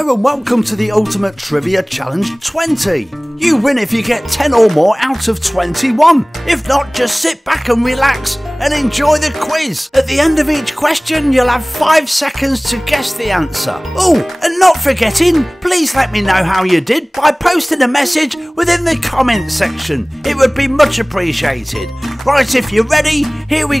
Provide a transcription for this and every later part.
And welcome to the Ultimate Trivia Challenge 20. You win if you get 10 or more out of 21. If not, just sit back and relax and enjoy the quiz. At the end of each question, you'll have 5 seconds to guess the answer. Oh, and not forgetting, please let me know how you did by posting a message within the comment section. It would be much appreciated. Right, if you're ready, here we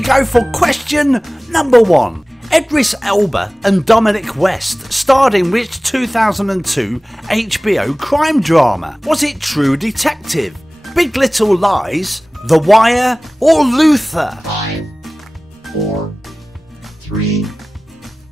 go for question number 1. Idris Elba and Dominic West starred in which 2002 HBO crime drama? Was it True Detective, Big Little Lies, The Wire, or Luther? Five, four, three,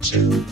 two,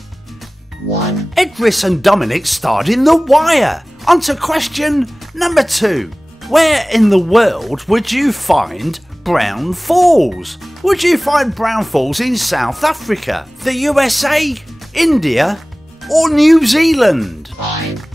one. Idris and Dominic starred in The Wire. On to question number two. Where in the world would you find Browne Falls? Would you find Browne Falls in South Africa, the USA, India, or New Zealand? Five,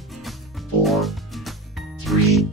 four, three,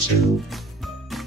two,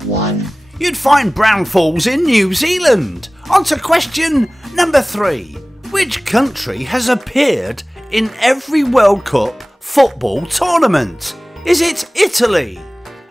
one. You'd find Browne Falls in New Zealand. On to question number three. Which country has appeared in every World Cup football tournament? Is it Italy,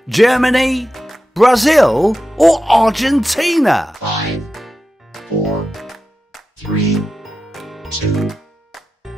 Germany, Brazil, or Argentina? Five, four, three, two,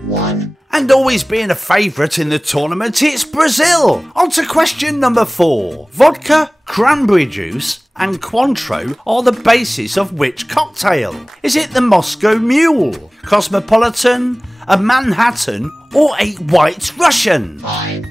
one. And always being a favourite in the tournament, it's Brazil. On to question number four. Vodka, cranberry juice, and Cointreau are the basis of which cocktail? Is it the Moscow Mule, Cosmopolitan, a Manhattan, or a White Russian? Five,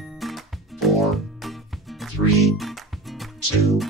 four, three, two,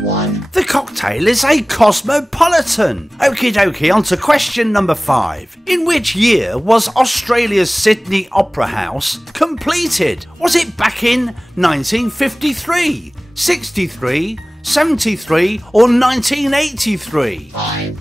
one. The cocktail is a cosmopolitan. Okie dokie, on to question number five. In which year was Australia's Sydney Opera House completed? Was it back in 1953, 63, 73, or 1983? Five,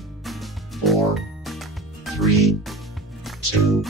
four, three, two,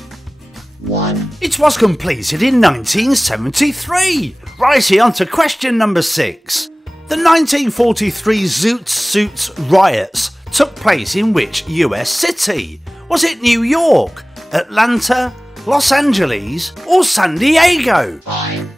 one. It was completed in 1973. Righty, on to question number six. The 1943 Zoot Suits riots took place in which US city? Was it New York, Atlanta, Los Angeles, or San Diego? Five,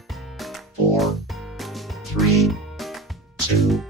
four, three, two.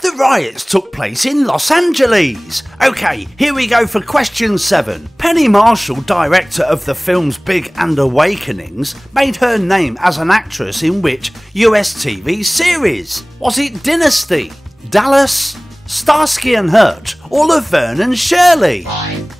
The riots took place in Los Angeles. Okay, here we go for question seven. Penny Marshall, director of the films Big and Awakenings, made her name as an actress in which US TV series? Was it Dynasty, Dallas, Starsky and Hutch, or Laverne and Shirley? Five,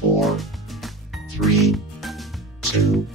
four, three, two,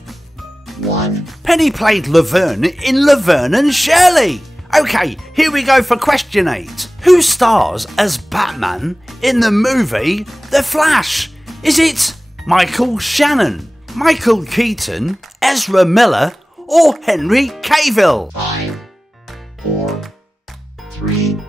one. Penny played Laverne in Laverne and Shirley. Okay, here we go for question 8. Who stars as Batman in the movie The Flash? Is it Michael Shannon, Michael Keaton, Ezra Miller, or Henry Cavill? Five, four, three,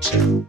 two,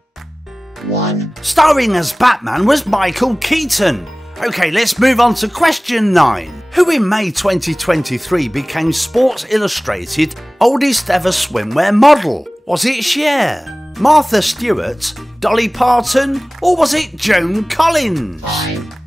one. Starring as Batman was Michael Keaton. Okay, let's move on to question 9. Who in May 2023 became Sports Illustrated oldest ever swimwear model? Was it Cher, Martha Stewart, Dolly Parton, or was it Joan Collins? Five,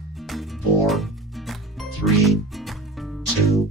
four, three, two,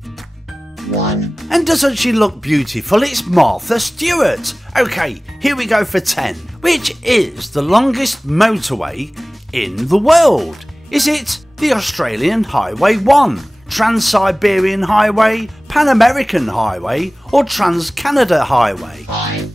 one. And doesn't she look beautiful? It's Martha Stewart. Okay, here we go for 10. Which is the longest motorway in the world? Is it the Australian Highway 1, Trans Siberian Highway, Pan American Highway, or Trans Canada Highway? Five,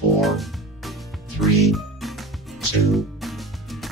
four, three, two,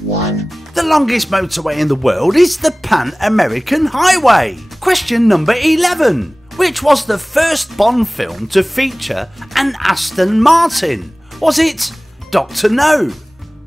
one. The longest motorway in the world is the Pan American Highway. Question number 11. Which was the first Bond film to feature an Aston Martin? Was it Dr. No,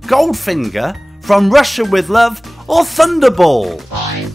Goldfinger, From Russia with Love, or Thunderball? Five,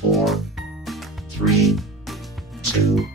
four, three, two,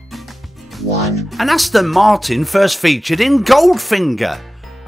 one. An Aston Martin first featured in Goldfinger.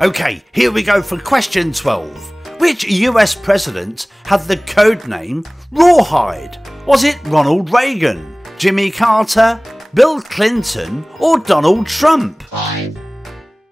Okay, here we go for question 12. Which US president had the code name Rawhide? Was it Ronald Reagan, Jimmy Carter, Bill Clinton, or Donald Trump? Five,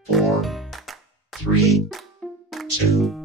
four, three, two, one.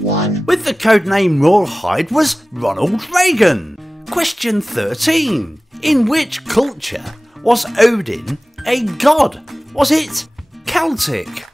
With the code name Rawhide was Ronald Reagan. Question 13. In which culture was Odin a god? Was it Celtic,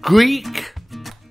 Greek,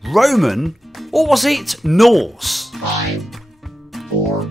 Roman, or was it Norse? Five, four,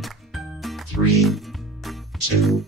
three, two.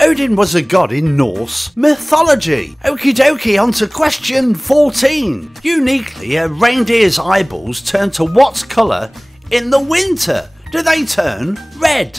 Odin was a god in Norse mythology. Okie dokie, on to question 14. Uniquely, a reindeer's eyeballs turn to what colour in the winter? Do they turn red,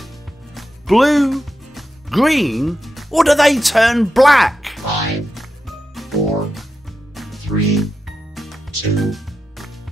blue, green, or do they turn black? Five, four, three, two,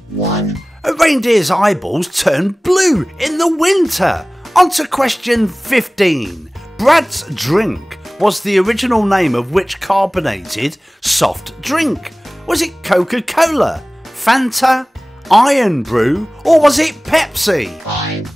one. A reindeer's eyeballs turn blue in the winter. On to question 15. Brad's Drink was the original name of which carbonated soft drink? Was it Coca Cola, Fanta, Irn-Bru, or was it Pepsi? Five,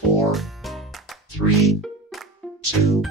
four, three, two,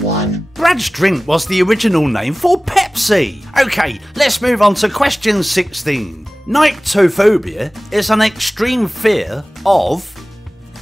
one. Brad's Drink was the original name for Pepsi. Okay, let's move on to question 16. Nyctophobia is an extreme fear of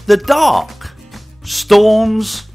the dark, storms,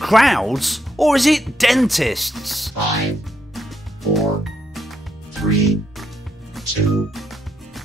crowds, or is it dentists? Five, four, three, two,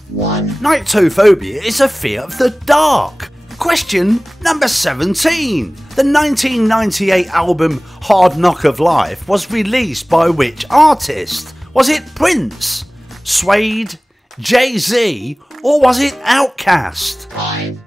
one. Nyctophobia is a fear of the dark. Question number 17. The 1998 album Hard Knock of Life was released by which artist? Was it Prince, Suede, Jay Z, or was it Outkast? Five,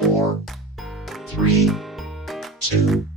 four, three, two,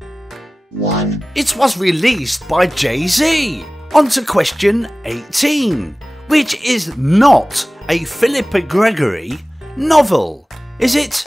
one. It was released by Jay Z. On to question 18. Which is not a Philippa Gregory novel? Is it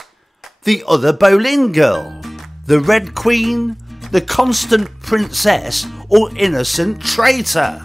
The Other Boleyn Girl, The Red Queen, The Constant Princess, or Innocent Traitor?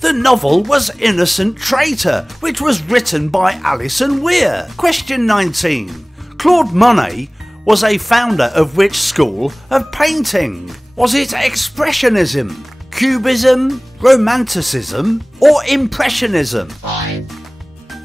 The novel was Innocent Traitor, which was written by Alison Weir. Question 19. Claude Monet was a founder of which school of painting? Was it Expressionism, Cubism, Romanticism, or Impressionism? Five,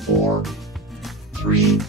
four, three,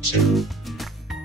two,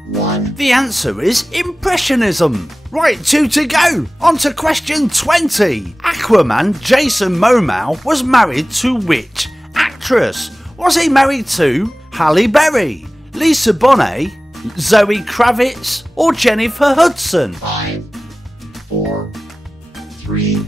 one. The answer is Impressionism. Right, two to go. On to question 20. Aquaman Jason Momoa was married to which actress? Was he married to Halle Berry, Lisa Bonet, Zoe Kravitz, or Jennifer Hudson? Five, four, three,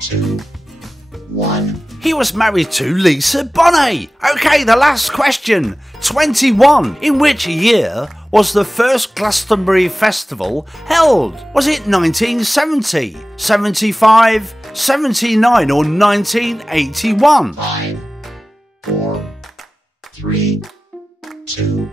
two, one. He was married to Lisa Bonet. Okay, the last question. 21. In which year was the first Glastonbury Festival held? Was it 1970, 75, 79, or 1981? Five, four, three, two,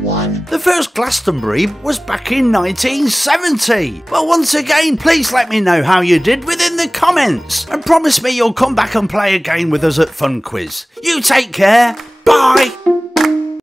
one. The first Glastonbury was back in 1970. Well, once again, please let me know how you did within the comments and promise me you'll come back and play again with us at Fun Quiz. You take care. Bye.